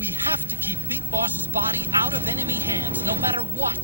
We have to keep Big Boss's body out of enemy hands, no matter what.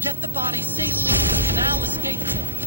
Get the body safely to the canal escape point.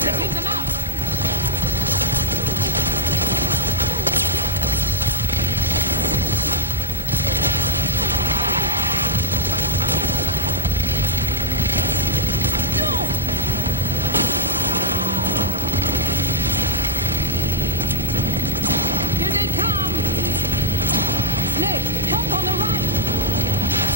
Taking them out.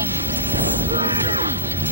Wow.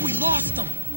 We lost them.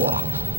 我。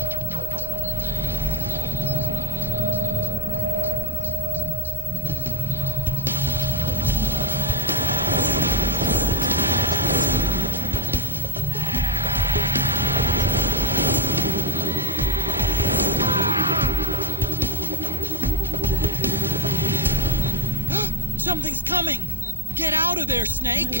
Something's coming! Get out of there, Snake!